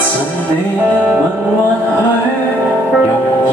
赠你一吻或許容易，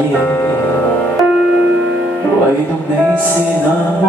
唯獨你是那麼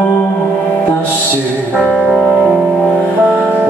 特殊，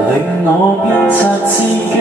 令我鞭策自己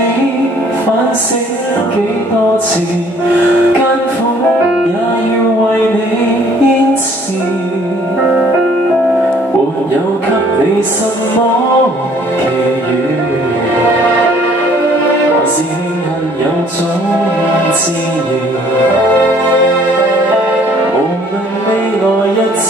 反省幾多次，艱苦也要為你堅持，沒有給你什麼奇遇。還是有种自然，无论未来日子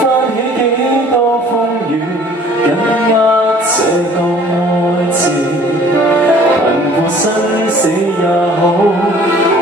翻起几多风雨，紧握这个爱字，贫富生死也好，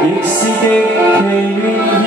亦是极其愿意。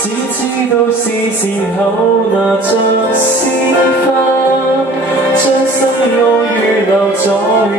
只知道是時候拿着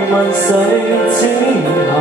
問世之下，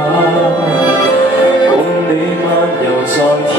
伴你漫游在天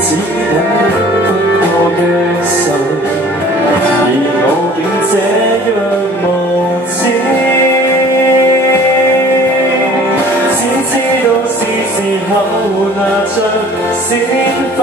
只等一個約神，而我竟这样无知。只知道是时候拿着鲜花，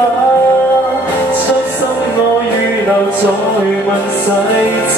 將心爱预留在問世之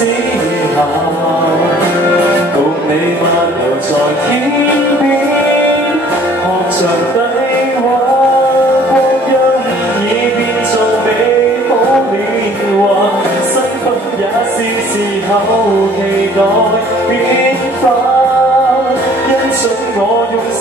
下，共你漫游在天边，看着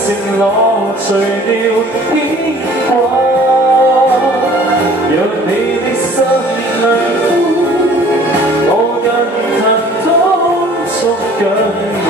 降落，除了牵挂，若你的心像风，我更难捉紧。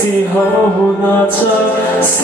時候拿着鮮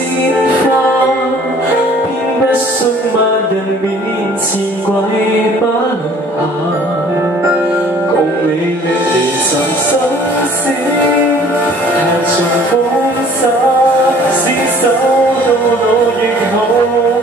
花，偏不信萬人面前跪不下，共你的離神心思，看盡風沙，廝守到老亦毫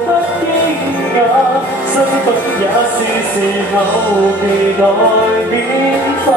不驚訝，身份也是時候期待變化。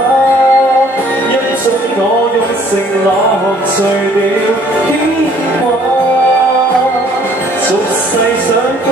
因准我用承諾除掉牽掛，俗世想高